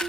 As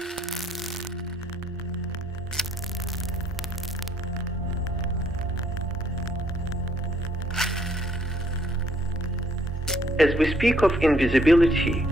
we speak of invisibility,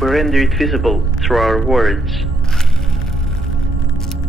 we render it visible through our words.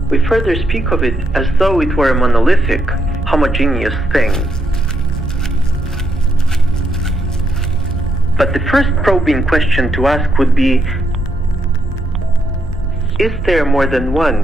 We further speak of it as though it were a monolithic, homogeneous thing. But the first probing question to ask would be Is there more than one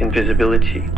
invisibility?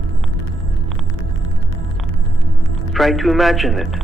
Try to imagine it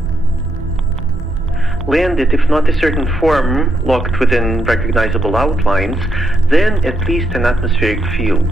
land it if not a certain form locked within recognizable outlines, then at least an atmospheric field.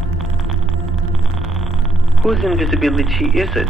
Whose invisibility is it?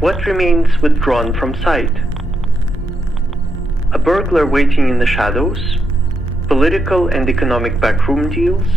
What remains withdrawn from sight? A burglar waiting in the shadows? Political and economic backroom deals?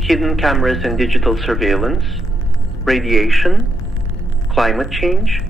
Hidden cameras and digital surveillance? Radiation? Climate change?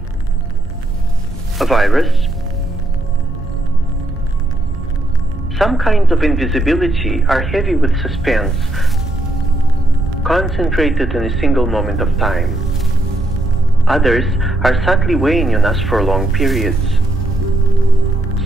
A virus? Some kinds of invisibility are heavy with suspense, concentrated in a single moment of time. Others are subtly weighing on us for long periods.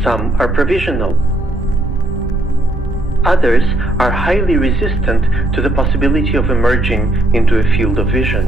Some are provisional. Others are highly resistant to the possibility of emerging into a field of vision.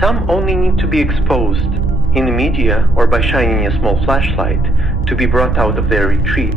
Some only need to be exposed in the media or by shining a small flashlight to be brought out of their retreat.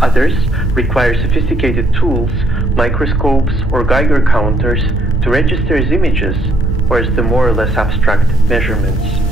Others require sophisticated tools, microscopes or Geiger counters to register as images or as the more or less abstract measurements.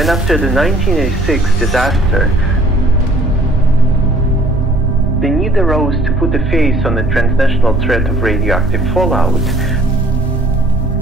When after the 1986 disaster, the need arose to put a face on the transnational threat of radioactive fallout,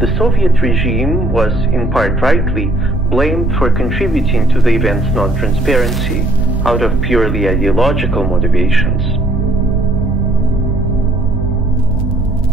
the Soviet regime was, in part rightly, blamed for contributing to the event's non-transparency out of purely ideological motivations.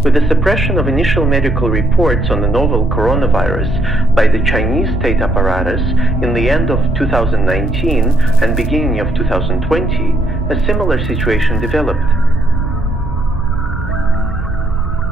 With the suppression of initial medical reports on the novel coronavirus by the Chinese state apparatus in the end of 2019 and beginning of 2020, a similar situation developed.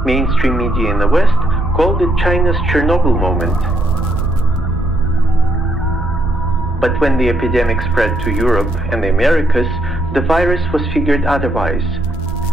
Mainstream media in the West called it China's Chernobyl moment. But when the epidemic spread to Europe and the Americas, the virus was figured otherwise,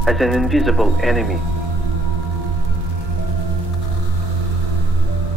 as an invisible enemy.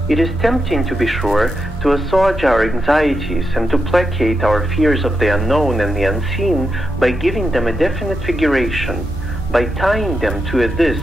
It is tempting, to be sure, to assuage our anxieties and to placate our fears of the unknown and the unseen by giving them a definite figuration, by tying them to a this,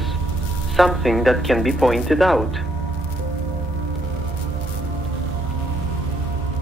something that can be pointed out.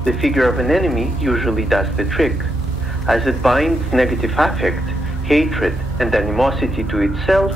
The figure of an enemy usually does the trick, as it binds negative affect, hatred, and animosity to itself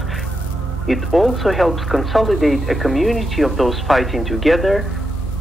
it also helps consolidate a community of those fighting together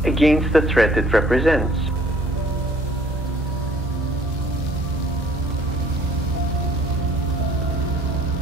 against the threat it represents.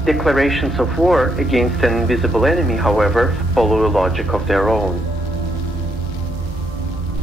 Declarations of war against an invisible enemy, however, follow a logic of their own.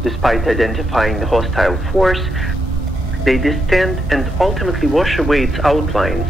Despite identifying the hostile force, they distend and ultimately wash away its outlines,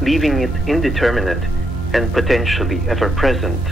leaving it indeterminate and potentially ever present.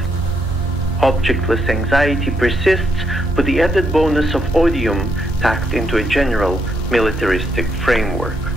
Objectless anxiety persists with the added bonus of odium tacked into a general militaristic framework.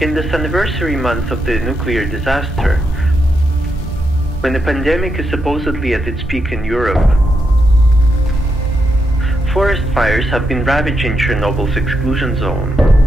In this anniversary month of the nuclear disaster, when the pandemic is supposedly at its peak in Europe, forest fires have been ravaging Chernobyl's exclusion zone.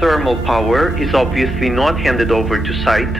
Thermal power is obviously not handed over to sight,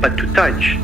but to touch.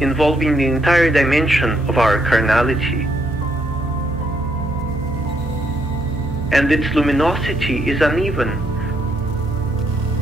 Involving the entire dimension of our carnality. And its luminosity is uneven,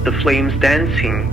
the flames dancing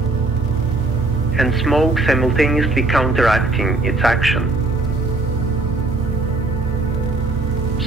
and smoke simultaneously counteracting its action.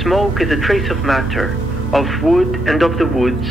Smoke is a trace of matter, of wood and of the woods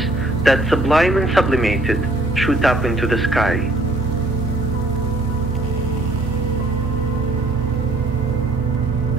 that sublime and sublimated shoot up into the sky.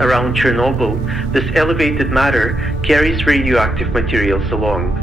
Around Chernobyl, this elevated matter carries radioactive materials along.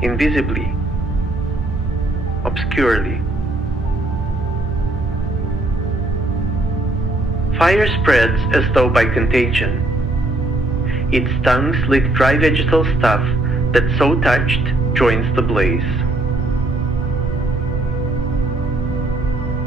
Invisibly, obscurely. Fire spreads as though by contagion. Its tongue slick dry vegetal stuff that so touched joins the blaze.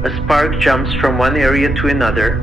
A spark jumps from one area to another,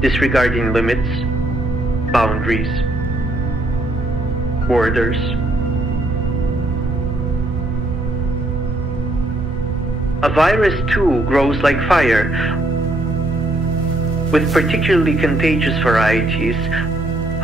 disregarding limits, boundaries, borders. A virus too grows like fire, with particularly contagious varieties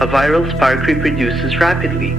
a viral spark reproduces rapidly,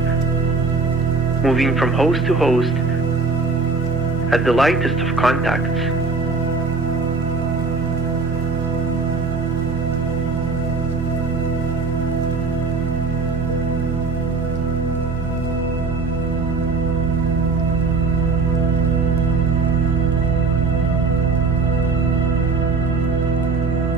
moving from host to host at the lightest of contacts.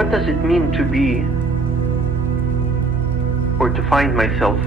What does it mean to be or to find myself,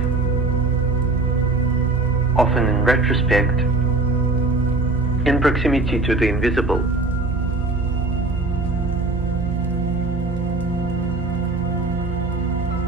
often in retrospect, in proximity to the invisible?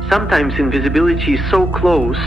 Sometimes invisibility is so close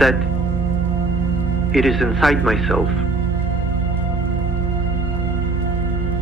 that it is inside myself.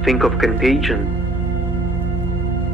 Think of contagion,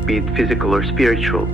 be it physical or spiritual.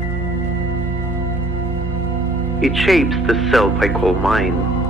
It shapes the self I call mine.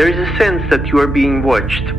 There is a sense that you are being watched.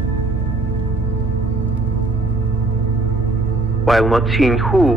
While not seeing who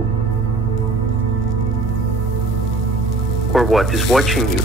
or what is watching you.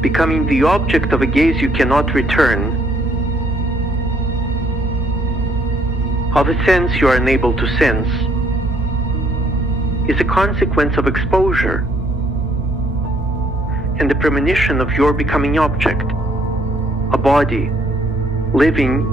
Becoming the object of a gaze you cannot return, of a sense you are unable to sense is a consequence of exposure and the premonition of your becoming object, a body, living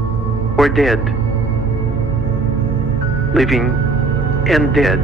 or dead, living and dead.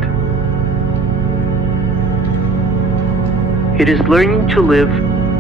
It is learning to live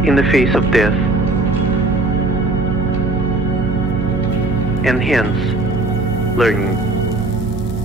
in the face of death, and hence learning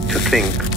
to think.